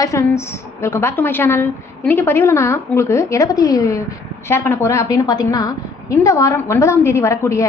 Hi friends welcome back to my channel இன்றைக்கி பதிவில் நான் உங்களுக்கு எதை பற்றி ஷேர் பண்ண போகிறேன் அப்படின்னு பார்த்தீங்கன்னா இந்த வாரம் ஒன்பதாம் தேதி வரக்கூடிய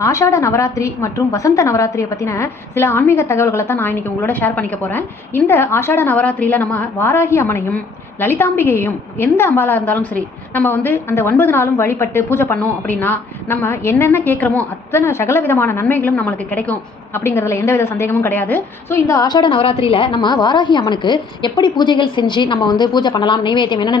ஆஷாட நவராத்திரி மற்றும் வசந்த நவராத்திரியை பற்றின சில ஆன்மீக தகவல்களை தான் நான் இன்றைக்கி உங்களோட ஷேர் பண்ணிக்க போகிறேன் இந்த ஆஷாட நவராத்திரியில் நம்ம வாராகி அம்மனையும் லலிதாம்பிகையையும் எந்த அம்பாலாக இருந்தாலும் சரி நம்ம வந்து அந்த ஒன்பது நாளும் வழிபட்டு பூஜை பண்ணோம் அப்படின்னா நம்ம என்னென்ன கேட்குறோமோ அத்தனை சகல விதமான நன்மைகளும் நம்மளுக்கு கிடைக்கும் அப்படிங்கிறதுல எந்தவித சந்தேகமும் கிடையாது. ஸோ இந்த ஆஷாட நவராத்திரியில் நம்ம வாராகி அம்மனுக்கு எப்படி பூஜைகள் செஞ்சு நம்ம வந்து பூஜை பண்ணலாம் நைவேத்தியம் என்னென்ன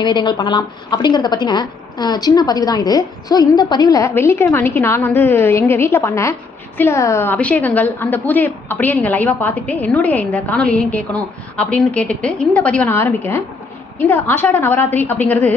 நைவேத்தியங்கள் பண்ணலாம் அப்படிங்கிறத பற்றின சின்ன பதிவு தான் இது. ஸோ இந்த பதிவில் வெள்ளிக்கிழமை அன்னைக்கு நான் வந்து எங்கள் வீட்டில் பண்ண சில அபிஷேகங்கள் அந்த பூஜையை அப்படியே நீங்கள் லைவாக பார்த்துட்டு என்னுடைய இந்த காணொலியையும் கேட்கணும் அப்படின்னு கேட்டுக்கிட்டு இந்த பதிவை நான் ஆரம்பிக்கிறேன். இந்த ஆஷாட நவராத்திரி அப்படிங்கிறது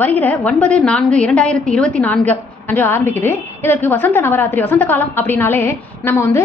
வருகிற ஒன்பது நான்கு இரண்டாயிரத்தி இருபத்தி நான்கு அன்று ஆரம்பிக்குது. இதற்கு வசந்த நவராத்திரி வசந்த காலம் அப்படின்னாலே நம்ம வந்து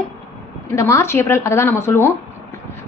இந்த மார்ச் ஏப்ரல் அதை தான் நம்ம சொல்லுவோம்.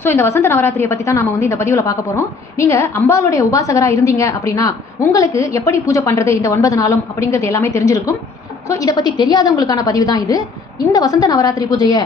ஸோ இந்த வசந்த நவராத்திரியை பற்றி தான் நம்ம வந்து இந்த பதிவில் பார்க்க போகிறோம் நீங்கள் அம்பாளுடைய உபாசகராக இருந்தீங்க அப்படின்னா உங்களுக்கு எப்படி பூஜை பண்ணுறது இந்த ஒன்பது நாளும் அப்படிங்கிறது எல்லாமே தெரிஞ்சிருக்கும். ஸோ இதை பற்றி தெரியாதவங்களுக்கான பதிவு தான் இது. இந்த வசந்த நவராத்திரி பூஜையை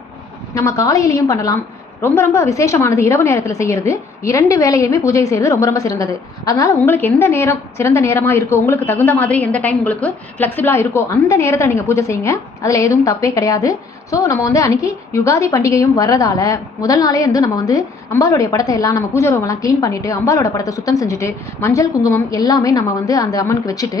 நம்ம காலையிலையும் பண்ணலாம் ரொம்ப ரொம்ப விசேஷமானது இரவு நேரத்தில் செய்கிறது இரண்டு வேலையுமே பூஜை செய்கிறது ரொம்ப ரொம்ப சிறந்தது. அதனால் உங்களுக்கு எந்த நேரம் சிறந்த நேரமாக இருக்கோ உங்களுக்கு தகுந்த மாதிரி எந்த டைம் உங்களுக்கு ஃப்ளெக்சிபிளாக இருக்கோ அந்த நேரத்தில் நீங்கள் பூஜை செய்யுங்க. அதில் எதுவும் தப்பே கிடையாது. ஸோ நம்ம வந்து அன்றைக்கி யுகாதி பண்டிகையும் வர்றதால முதல் நாளே வந்து நம்ம வந்து அம்பாளுடைய படத்தை எல்லாம் நம்ம பூஜை ரூமெல்லாம் க்ளீன் பண்ணிவிட்டு அம்பாளோட படத்தை சுத்தம் செஞ்சுட்டு மஞ்சள் குங்குமம் எல்லாமே நம்ம வந்து அந்த அம்மனுக்கு வச்சுட்டு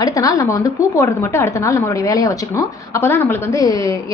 அடுத்த நாள் நம்ம வந்து பூ போடுறது மட்டும் அடுத்த நாள் நம்மளுடைய வேலையாக வச்சுக்கணும். அப்போ தான் நம்மளுக்கு வந்து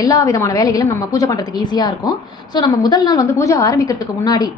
எல்லா விதமான வேலைகளும் நம்ம பூஜை பண்ணுறதுக்கு ஈஸியாக இருக்கும். ஸோ நம்ம முதல் நாள் வந்து பூஜை ஆரம்பிக்கிறதுக்கு முன்னாடி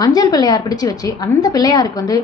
மஞ்சள் பிள்ளையார் பிடிச்சு வச்சு அந்த பிள்ளையாருக்கு வந்து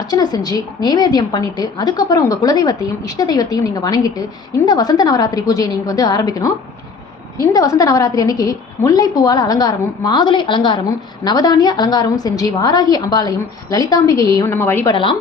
அர்ச்சனை செஞ்சு நைவேத்தியம் பண்ணிட்டு அதுக்கப்புறம் உங்கள் குலதெய்வத்தையும் இஷ்ட தெய்வத்தையும் நீங்கள் வணங்கிட்டு இந்த வசந்த நவராத்திரி பூஜையை நீங்கள் வந்து ஆரம்பிக்கணும். இந்த வசந்த நவராத்திரி அன்னைக்கு முல்லைப்பூவால் அலங்காரமும் மாதுளை அலங்காரமும் நவதானிய அலங்காரமும் செஞ்சு வாராகி அம்பாளையும் லலிதாம்பிகையையும் நம்ம வழிபடலாம்.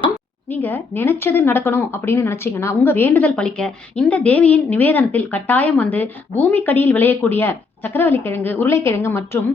நீங்கள் நினைச்சது நடக்கணும் அப்படின்னு நினச்சிங்கன்னா உங்கள் வேண்டுதல் பழிக்க இந்த தேவியின் நிவேதனத்தில் கட்டாயம் வந்து பூமிக்கடியில் விளையக்கூடிய சக்கரவள்ளி கிழங்கு உருளைக்கிழங்கு மற்றும்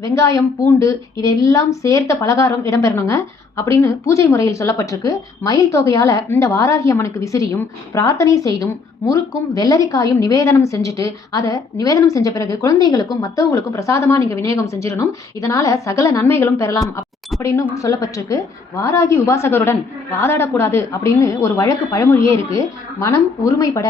வெங்காயம் பூண்டு இதெல்லாம் சேர்த்த பலகாரம் இடம்பெறணுங்க. அப்படின்னு பூஜை முறையில் சொல்லப்பட்டிருக்கு. மயில் தொகையால் இந்த வாராகி அம்மனுக்கு விசிறியும் பிரார்த்தனை செய்தும் முறுக்கும் வெள்ளரிக்காயும் நிவேதனம் செஞ்சுட்டு அதை நிவேதனம் செஞ்ச பிறகு குழந்தைகளுக்கும் மற்றவங்களுக்கும் பிரசாதமாக நீங்கள் விநியோகம் செஞ்சிடணும். இதனால் சகல நன்மைகளும் பெறலாம் அப்- அப்படின்னும் சொல்லப்பட்டிருக்கு. வாராகி உபாசகருடன் வாதாடக்கூடாது அப்படின்னு ஒரு வழக்கு பழமொழியே இருக்கு. மனம் உரிமைப்பட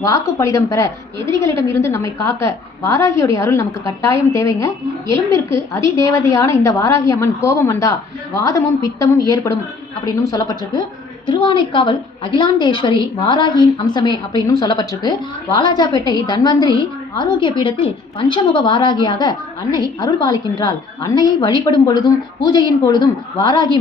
வாக்கு பலிதம் பெற எதிரிகளிடம் இருந்து நம்மை காக்க வாராகியுடைய அருள் நமக்கு கட்டாயம் தேவைங்க. எலும்பிற்கு அதிதேவதையான இந்த வாராகி அம்மன் கோபம் வந்தா வாதமும் பித்தமும் ஏற்படும் அப்படின்னும் சொல்லப்பட்டிருக்கு. திருவானைக்காவல் அகிலாண்டேஸ்வரி வாராகியின் அம்சமே அப்படின்னும் சொல்லப்பட்டிருக்கு. வாலாஜாபேட்டை தன்வந்திரி ஆரோக்கிய பீடத்தில் பஞ்சமுக வாராகியாக அன்னை அருள் பாலிக்கின்றாள் அன்னையை வழிபடும் பொழுதும் பூஜையின் பொழுதும் வாராகி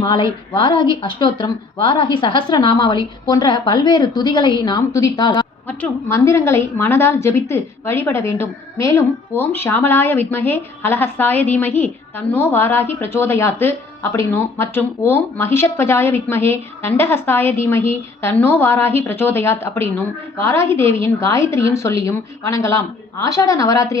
மாலை வாராகி அஷ்டோத்திரம் வாராகி சகசிர நாமாவளி போன்ற பல்வேறு துதிகளை நாம் துதித்தால் மற்றும் மந்திரங்களை மனதால் ஜெபித்து வழிபட வேண்டும். மேலும் ஓம் ஷாமலாய வித்மகே அலஹஸ்தாய தீமகி தன்னோ வாராகி பிரச்சோதயாத்து அப்படின்னும் மற்றும் ஓம் மகிஷத்வஜாய வித்மகே தண்டஹஸ்தாய தீமகி தன்னோ வாராகி பிரச்சோதயாத் அப்படின்னும் வாராகி தேவியின் காயத்ரியும் சொல்லியும் வணங்கலாம். ஆஷாட நவராத்திரி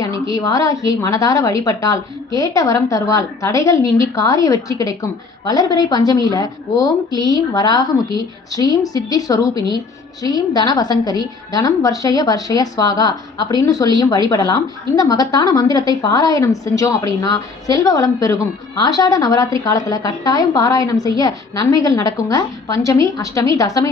அன்னைக்கு வாராகியை மனதார வழிபட்டால் கேட்ட வரம் தருவாள். தடைகள் நீங்கி காரிய வெற்றி கிடைக்கும். வளர்பிறை பஞ்சமியில ஓம் க்ளீம் வராகமுகி ஸ்ரீம் சித்தி ஸ்வரூபிணி ஸ்ரீம் தன வசங்கரி தனம் வர்ஷய வர்ஷய ஸ்வாகா அப்படின்னு சொல்லியும் வழிபடலாம். இந்த மகத்தான மந்திரத்தை பாராயணம் செஞ்சோம் அப்படின்னா செல்வ வளம் பலம் பெருகும். ஆஷாட நவராத்திரி காலத்துல கட்டாயம் பாராயணம் செய்ய நன்மைகள் நடக்குங்க. பஞ்சமி அஷ்டமி தசமி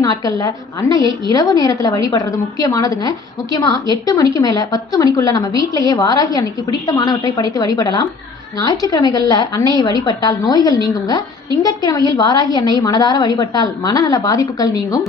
நாட்கள்ல அன்னையை இரவு நேரத்துல வழிபடுறது முக்கியமானதுங்க. முக்கியமா எட்டு மணிக்கு மேல பத்து மணிக்குள்ள நம்ம வீட்டிலேயே வாராகி அன்னைக்கு பிடித்தமானவற்றை படைத்து வழிபடலாம். ஞாயிற்றுக்கிழமைகளில் அன்னையை வழிபட்டால் நோய்கள் நீங்குங்க. திங்கட்கிழமையில் வாராகி அன்னையை மனதார வழிபட்டால் மனநல பாதிப்புகள் நீங்கும்.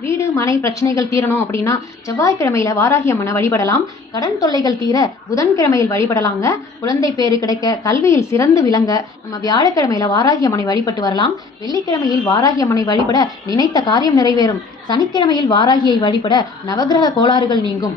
வீடு மனை பிரச்சனைகள் தீரணும் அப்படின்னா செவ்வாய்க்கிழமையில வாராகி அம்மனை வழிபடலாம். கடன் தொல்லைகள் தீர புதன்கிழமையில் வழிபடலாங்க. குழந்தை பேரு கிடைக்க கல்வியில் சிறந்து விளங்க நம்ம வியாழக்கிழமையில வாராகி அம்மனை வழிபட்டு வரலாம். வெள்ளிக்கிழமையில் வாராகி அம்மனை வழிபட நினைத்த காரியம் நிறைவேறும். சனிக்கிழமையில் வாராகியை வழிபட நவக்கிரக கோளாறுகள் நீங்கும்.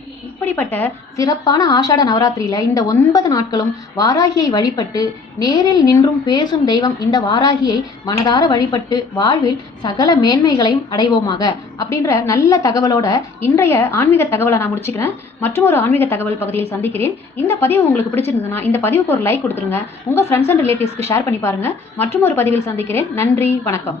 இப்படிப்பட்ட சிறப்பான ஆஷாட நவராத்திரியில இந்த ஒன்பது நாட்களும் வாராகியை வழிபட்டு நேரில் நின்றும் பேசும் தெய்வம் இந்த வாராகியை மனதார வழிபட்டு வாழ்வில் சகல மேன்மைகளையும் அடைவோமாக அப்படின்ற நல்ல தகவலோட இன்றைய ஆன்மீக தகவலை நான் முடிச்சுக்கிறேன். மற்றும் ஒரு ஆன்மீக தகவல் பகுதியில் சந்திக்கிறேன். இந்த பதிவு உங்களுக்கு பிடிச்சிருந்ததுன்னா இந்த பதிவுக்கு ஒரு லைக் கொடுத்துருங்க. உங்கள் ஃப்ரெண்ட்ஸ் அண்ட் ரிலேட்டிவ்ஸ்க்கு ஷேர் பண்ணி பாருங்க. மற்றும் ஒரு பதிவில் சந்திக்கிறேன். நன்றி வணக்கம்.